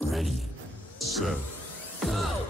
Ready, set, go.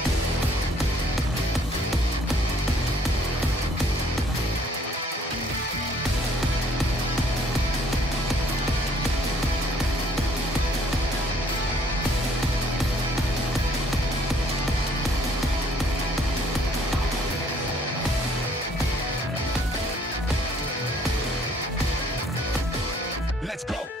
Let's go.